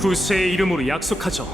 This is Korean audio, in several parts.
구세의 이름으로 약속하죠.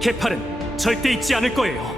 개팔은 절대 잊지 않을 거예요.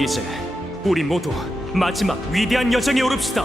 이제 우리 모두 마지막 위대한 여정에 오릅시다.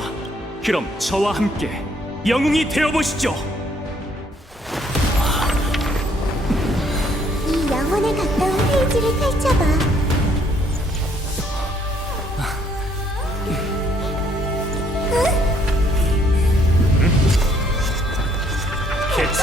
그럼 저와 함께 영웅이 되어 보시죠. 이 영혼에 가까운 페이지를 펼쳐봐.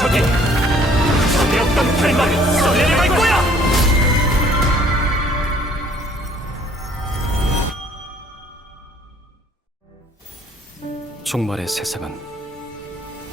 개척이 전에 없던 결말을 써내려갈 거야. 종말의 세상은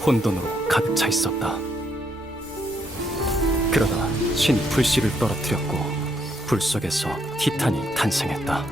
혼돈으로 가득 차 있었다. 그러다 신이 불씨를 떨어뜨렸고 불 속에서 티탄이 탄생했다.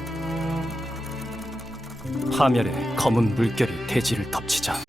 파멸의 검은 물결이 대지를 덮치자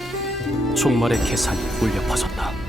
종말의 계산이 울려 퍼졌다.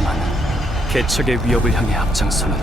하지만 개척의 위협을 향해 앞장서는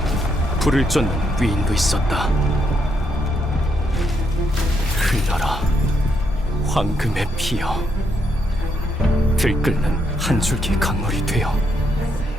불을 쫓는 위인도 있었다. 흘러라, 황금의 피여. 들끓는 한 줄기 강물이 되어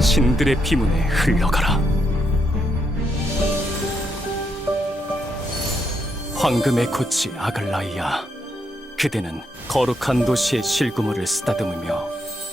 신들의 피문에 흘러가라. 황금의 고치 아글라이아. 그대는 거룩한 도시의 실구물을 쓰다듬으며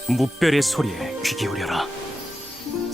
무별의 소리에 귀 기울여라.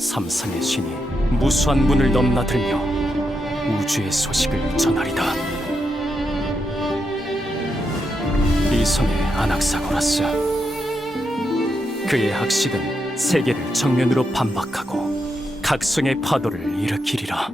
삼상의 신이 무수한 문을 넘나들며 우주의 소식을 전하리다. 이성의 아낙사고라스. 그의 학식은 세계를 정면으로 반박하고 각성의 파도를 일으키리라.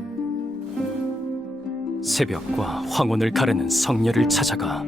새벽과 황혼을 가르는 성녀를 찾아가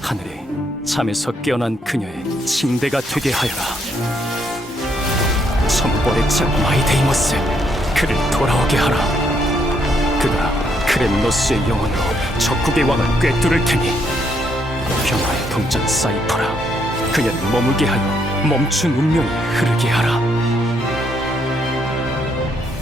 하늘에 잠에서 깨어난 그녀의 침대가 되게 하여라. 천벌의 장 마이데이모스 그를 돌아오게 하라. 그가 크렘노스의 영혼으로 적국의 왕을 꿰뚫을 테니 평화의 동전 사이퍼라. 그녀를 머물게 하여 멈춘 운명이 흐르게 하라.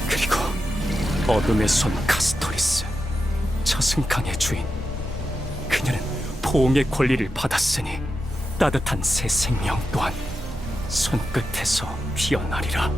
그리고 어둠의 손 카스토리스 저승강의 주인 그녀는 포옹의 권리를 받았으니 따뜻한 새 생명 또한 손끝에서 피어나리라.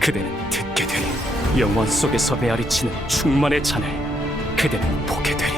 그대는 듣게 되리. 영원 속에서 메아리치는 충만의 잔을 그대는 보게 되리.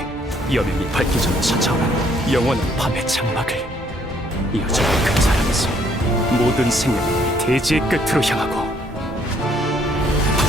여명이 밝기 전 찾아오는 영원한 밤의 장막을 여전히 그 자락에서 모든 생명이 대지의 끝으로 향하고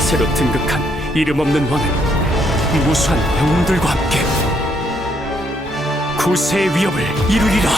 새로 등극한 이름 없는 왕은 무수한 영웅들과 함께 구세의 위협을 이루리라.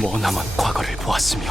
머나먼 과거를 보았으며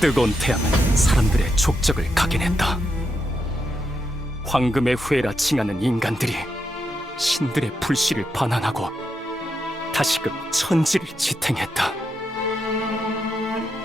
뜨거운 태양은 사람들의 족적을 각인했다. 황금의 후예라 칭하는 인간들이 신들의 불씨를 반환하고 다시금 천지를 지탱했다.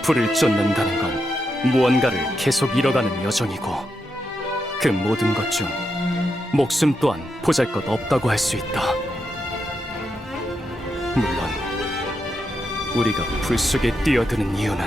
불을 쫓는다는 건 무언가를 계속 이뤄가는 여정이고 그 모든 것 중 목숨 또한 보잘것 없다고 할 수 있다. 물론 우리가 불 속에 뛰어드는 이유는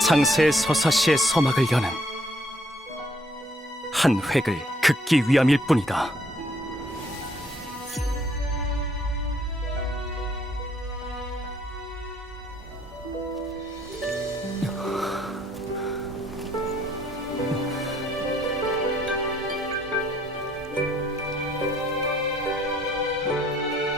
창세의 서사시의 서막을 여는 한 획을 긋기 위함일 뿐이다.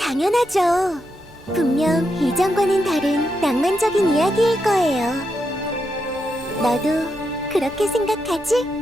당연하죠. 분명 이전과는 다른 낭만적인 이야기일 거예요. 너도 그렇게 생각하지?